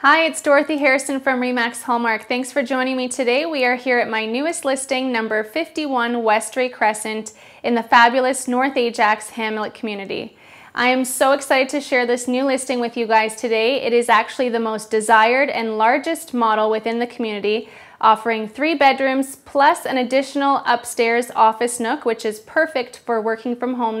Hi, it's Dorothy Harrison from Remax Hallmark. Thanks for joining me today. We are here at my newest listing, number 51 Westray Crescent in the fabulous North Ajax Hamlet community. I am so excited to share this new listing with you guys today. It is actually the most desired and largest model within the community, offering three bedrooms plus an additional upstairs office nook, which is perfect for working from home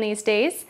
these days.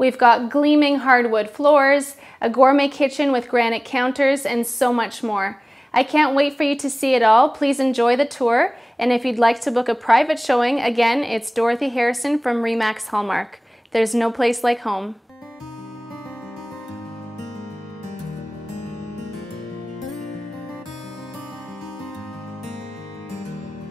We've got gleaming hardwood floors, a gourmet kitchen with granite counters, and so much more. I can't wait for you to see it all. Please enjoy the tour. And if you'd like to book a private showing, again, it's Dorothy Harrison from Remax Hallmark. There's no place like home.